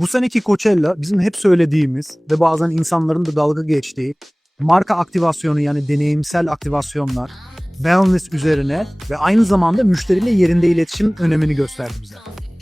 Bu seneki Coachella bizim hep söylediğimiz ve bazen insanların da dalga geçtiği marka aktivasyonu yani deneyimsel aktivasyonlar, wellness üzerine ve aynı zamanda müşteriyle yerinde iletişim önemini gösterdi bize.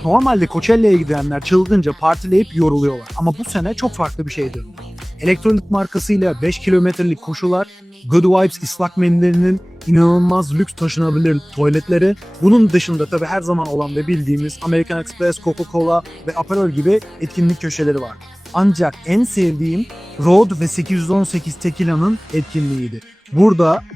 Normalde Coachella'ya gidenler çılgınca partileyip yoruluyorlar ama bu sene çok farklı bir şey döndü. Elektronik markasıyla 5 kilometrelik koşular, Good Vibes ıslak mendillerinin inanılmaz lüks taşınabilir tuvaletleri, bunun dışında tabii her zaman olan ve bildiğimiz American Express, Coca-Cola ve Aperol gibi etkinlik köşeleri var. Ancak en sevdiğim Road ve 818 Tequila'nın etkinliğiydi. Burada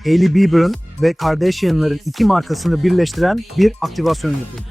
Hailey Bieber'ın ve Kardashian'ların iki markasını birleştiren bir aktivasyon yapıldı.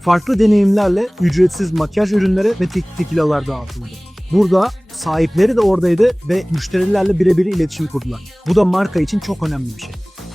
Farklı deneyimlerle ücretsiz makyaj ürünleri ve tek tekilalar dağıtıldı. Burada sahipleri de oradaydı ve müşterilerle birebir iletişim kurdular. Bu da marka için çok önemli bir şey.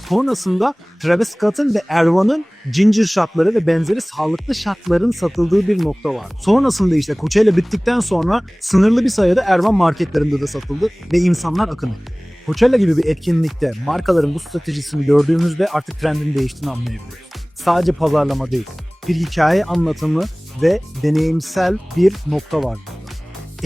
Sonrasında Travis Scott'ın ve Erwan'ın ginger shotları ve benzeri sağlıklı shotların satıldığı bir nokta var. Sonrasında işte Coachella bittikten sonra sınırlı bir sayıda Erwan marketlerinde de satıldı ve insanlar akın etti. Coachella gibi bir etkinlikte markaların bu stratejisini gördüğümüzde artık trendin değiştiğini anlayabiliyoruz. Sadece pazarlama değil, bir hikaye anlatımı ve deneyimsel bir nokta var burada.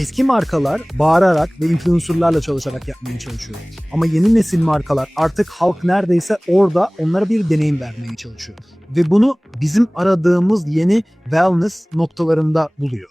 Eski markalar bağırarak ve influencerlarla çalışarak yapmaya çalışıyor. Ama yeni nesil markalar artık halk neredeyse orada onlara bir deneyim vermeye çalışıyor. Ve bunu bizim aradığımız yeni wellness noktalarında buluyor.